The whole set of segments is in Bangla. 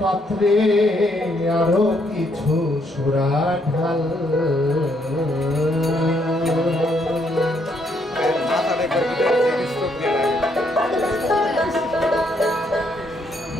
পাত্রে আরও কিছু সুরা ঢাল।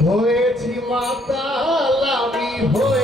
হয়েছি মাতাল আমি হয়েছি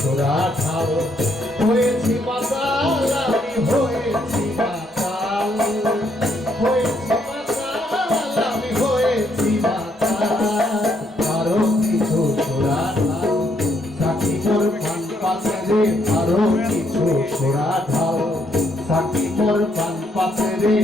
সুরা ঢাল হয়েছি মাতাল আমি হয়েছি মাতাল হয়েছি মাতাল আমি হয়েছি মাতাল আরও কিছু সোরা ঢাল সাকি মোর পান পাতে রে আরও কিছু সোরা ঢাল সাকি মোর পান পাতে রে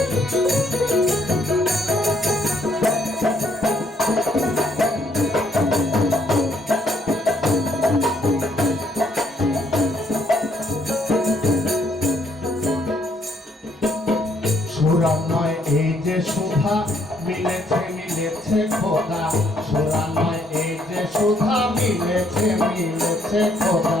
মিলেছে মিলেছে খোদা। সুরা নয়, এই যে সুধা মিলেছে মিলেছে খোদা।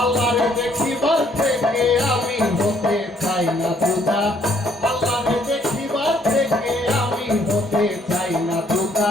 আল্লাহরে দেখিবার থেকে আমি হতে চাই না দুদা আল্লাহরে দেখিবার থেকে আমি হতে চাই না দুদা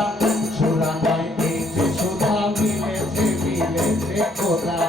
সুরা নয়, এই যে সুধা মিলেছে মিলেছে খোদা।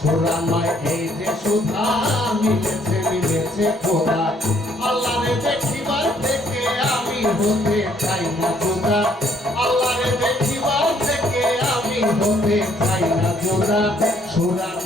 সুরা নয়, এই যে সুধা মিলেছে মিলেছে খোদা। থেকে আমি হতে চাই না জোদা আল্লাহরে দেখিবার থেকে আমি হতে চাই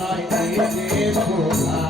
নয় সোনা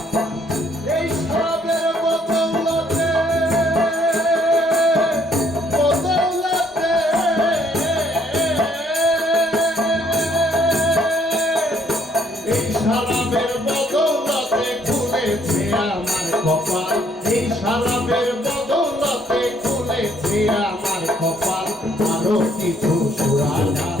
দাও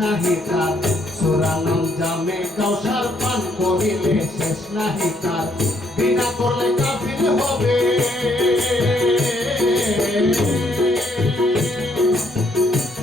নাহি তার সুরা জামে কাউসার পান করিলে শেষ নাহি তার বিনা করলে কাফির হবে।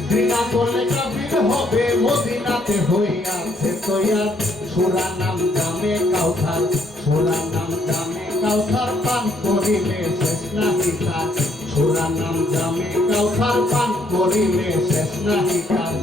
বিনা করলে কাফির হবে, মদিনাতে হইয়াছে তৈয়ার। সুরা নাম জামে কাউসার সুরা নাম জামে কাউসার পান করিলে শেষ নাহি তার সুরা নাম জামে কাউসার পান করিলে শেষ নাহি তার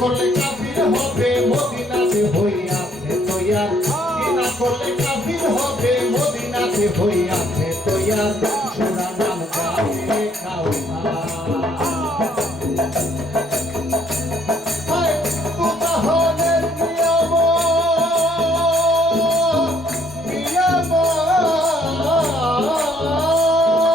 করলে কাফির হবে, মদিনাতে হইয়াছে তৈয়ার। বিনা করলে কাফির হবে, মদিনাতে হইয়াছে তৈয়ার। সুরা নাম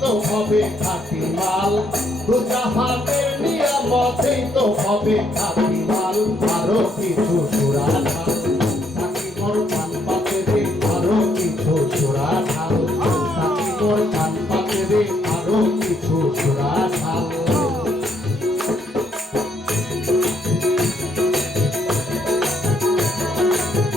তো হবে খাটি মাল। Papa.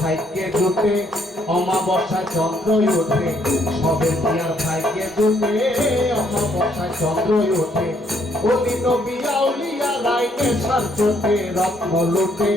ভাইকে জোটে, অমাবস্যা চন্দ্র ওঠে। সবে দিয়ার ভাইকে জোটে অমাবস্যায় চন্দ্র ওঠে। অতি নবী আউলিয়া রাইনে সার চোটে, রত্ন লুটে।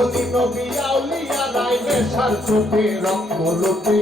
অতি নবী আউলিয়া রাইনে সার চোটে, রত্ন লুটে।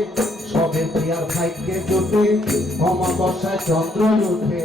সবে প্রিয়ার ভাইকে জোটে অমাবস্যায় চন্দ্র ওঠে।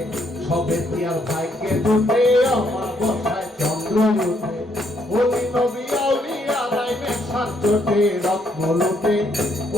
সবে প্রিয়ার ভাইকে জোটে অমাবস্যায় চন্দ্র ওঠে। আউলিয়া চোটে রত্ন লুটে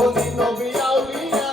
অতি নবী আউলিয়া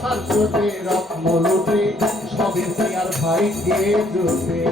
সার চোটে রত্ন লুটে সবে আর ভাইকে জোটে।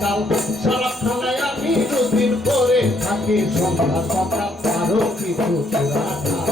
সকাল সরব থানায় আমি দুদিন পরে থাকি সন্ধ্যা, সকাল, আরও কিছু চূড়া ঢাল।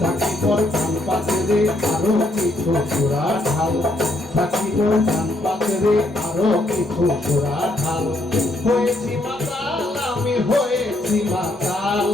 চাকি পর ধান পাত্রে আরও কিছু চূড়া ঢাল। চাকি পর ধান পাত্রে আরও কিছু চূড়া ঢাল। হয়েছি মাতাল, আমি হয়েছি মাতাল।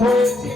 হয়েছি